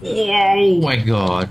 Oh my god.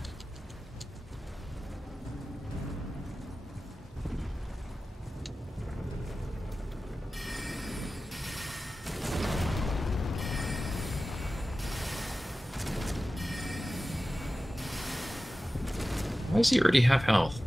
Why does he already have health?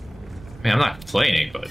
I mean, I'm not complaining, but...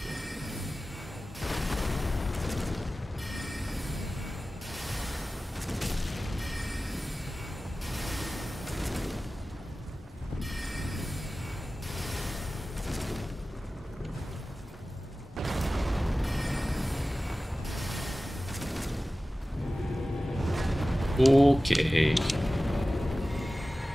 Okay.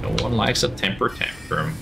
No one likes a temper tantrum.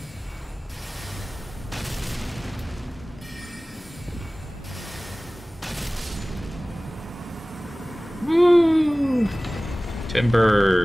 Woo! Timber.